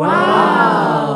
ว้าว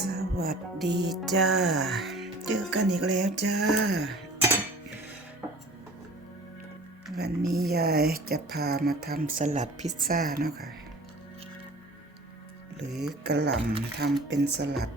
สวัสดีจ้า เจอกันอีกแล้วจ้า วันนี้ยายจะพามาทำสลัดพิซซ่าเนาะค่ะ หรือกระหล่ำทำเป็นสลัด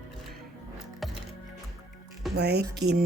ไว้กิน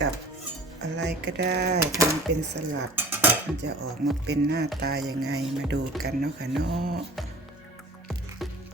กับอะไรก็ได้ทำเป็นสลัด มันจะออกมาเป็นหน้าตายังไงมาดูกันเนาะค่ะเนาะ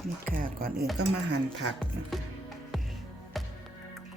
นี่ค่ะก่อนอื่นก็มาหั่นผัก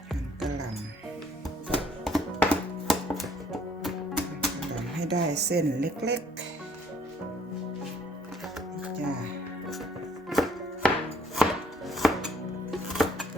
หั่นกระหล่ำกระหล่ำให้ได้เส้นเล็กๆจ้า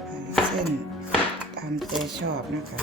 หั่นเส้นตามใจชอบนะคะ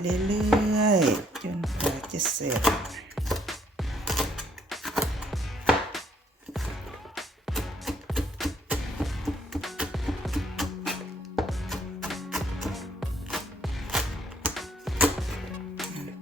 เรื่อยๆ จนกว่าจะเสร็จ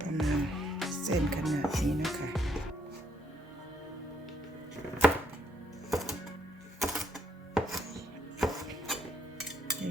ประมาณเส้นขนาดนี้นะคะ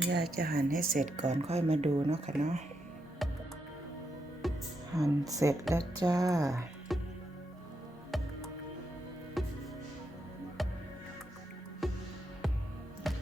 ยายจะหั่นให้เสร็จก่อนค่อยมาดูเนาะค่ะเนาะ หั่นเสร็จแล้วจ้า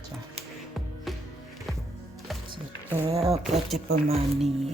จ้ะเสร็จแล้วก็จะประมาณนี้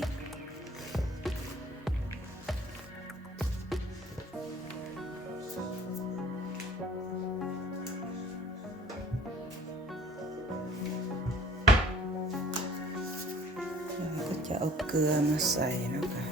แล้วก็จะเอาเกลือมาใส่นะคะ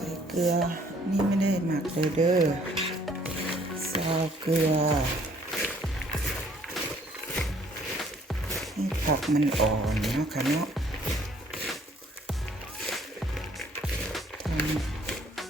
ส่เกลือ นี่ไม่ได้หมักเลยเด้อซาวเกลือ ให้ผักมันอ่อนเนาะค่ะเนาะ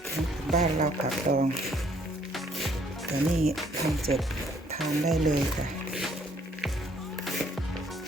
ทำบ้านเราผักดองแต่นี่ทำเสร็จทานได้เลยค่ะ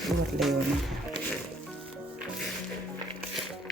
รวดเร็วนะคะ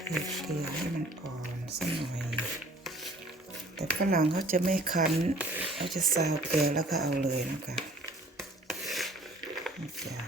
เกลี่ยให้มันอ่อนสักหน่อย แต่ฝรั่งเขาจะไม่คั้นเขาจะซาวเกลือแล้วก็เอาเลยนะคะนี่จ้ะ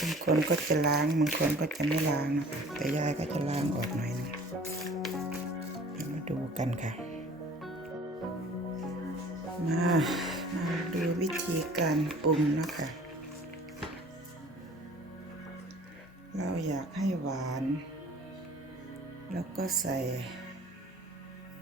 บางคนก็จะล้างบางคนก็จะไม่ล้างนะคะแต่ยายก็จะล้างออกหน่อยนึงมาดูกันค่ะ มามาดูวิธีการปรุงนะคะเราอยากให้หวาน แล้วก็ใส่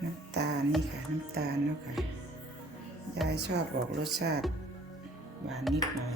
น้ำตาลนี่ค่ะ น้ำตาลเนาะค่ะ ยายชอบออกรสชาติหวานนิดหน่อย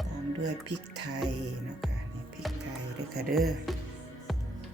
ตามด้วยพริกไทยเนาะค่ะนี่พริกไทยด้วยค่ะเด้อ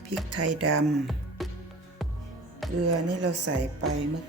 พริกไทยดำ เกลือนี่เราใส่ไปเมื่อ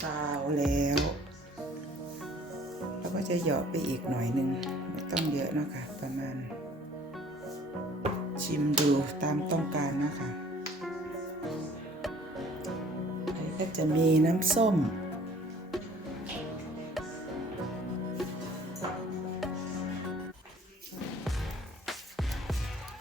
ซาวแล้วแล้วก็จะเหยาะไปอีกหน่อยนึง ไม่ต้องเยอะเนอะค่ะ ประมาณ ชิมดูตามต้องการนะคะก็จะมีน้ำส้ม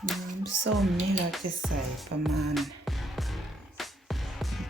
น้ำส้มนี่เราจะใส่ประมาณ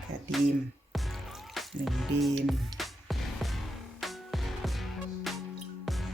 ค่ะดีมหนึ่งดีม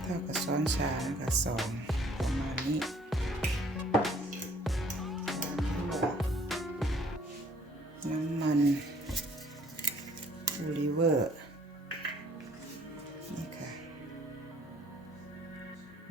เท่ากับช้อนชานะคะสองประมาณนี้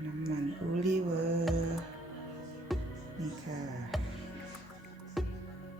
น้ำมันโอลิเวอร์นี่ค่ะ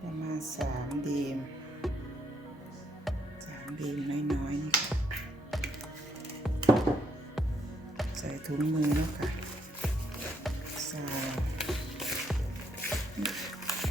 ประมาณสามดีมสามบีมน้อยๆนี่ค่ะใส่ถุงมือแล้วค่ะสาว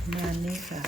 ประมาณนี้ค่ะ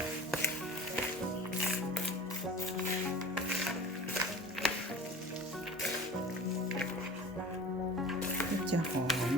จะหอม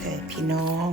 ได้พี่น้อง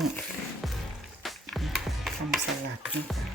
ทำสลัดนะคะ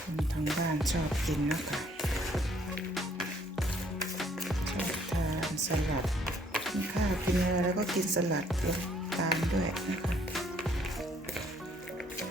คนทางบ้านชอบกินนะคะชอบทานสลัดข้าวกินอะไรแล้วก็กินสลัดเลย ตามด้วยนะคะ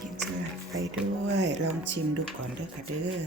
กินสลัดไปด้วย ลองชิมดูก่อนเด้อค่ะเด้อ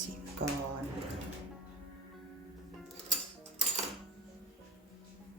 ชิมก่อน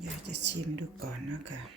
อยากจะชิมดูก่อนนะคะจะ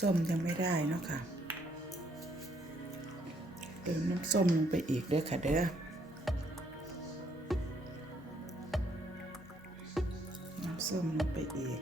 ส้มยังไม่ได้เนาะค่ะ เติมน้ำส้มลงไปอีกเด้อค่ะเด้อน้ำส้มลงไปอีก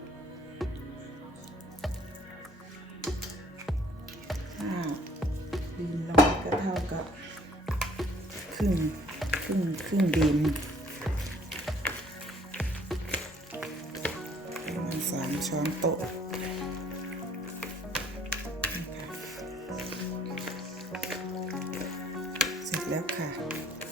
ถ้าดินลงก็เท่ากับครึ่งครึ่งครึ่งดินประมาณสามช้อนโต๊ะ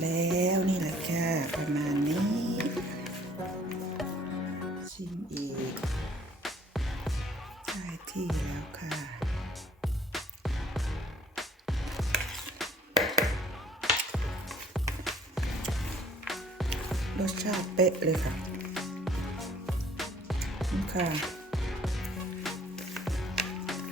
แล้วนี่แหละค่ะประมาณนี้ชิมอีกได้ที่แล้วค่ะ รสชาติเป๊ะเลยค่ะนี่ค่ะ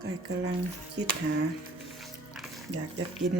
ไก่กำลังคิดหา อยากจะกิน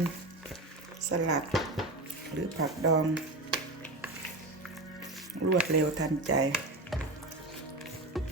สลัด หรือผักดอง รวดเร็วทันใจ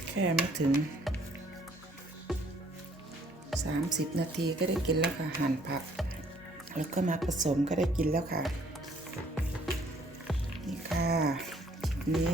แค่ไม่ถึง 30 นาทีก็ได้กินแล้วค่ะ หั่นผัก แล้วก็มาผสมก็ได้กินแล้วค่ะ นี่ค่ะคลิปนี้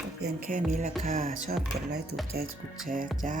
ก็เพียงแค่นี้ละค่ะ ชอบกดไลค์ถูกใจกดแชร์จ้า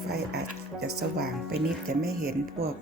ไฟอาจจะสว่างไปนิดจะไม่เห็นพวก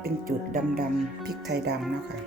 เป็นจุดดำๆพริกไทยดำเนาะค่ะ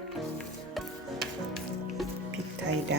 พริกไทยด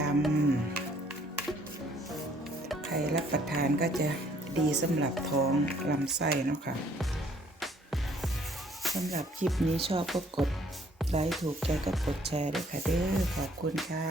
ำใครรับประทานก็จะดีสำหรับท้องลำไส้เนาะค่ะสำหรับคลิปนี้ชอบก็กดไลค์ถูกใจก็กดแชร์ด้วยค่ะเด้อขอบคุณค่ะ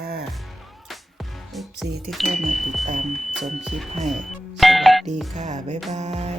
FC ที่เข้ามาติดตามชมคลิปให้ สวัสดีค่ะ บ๊ายบาย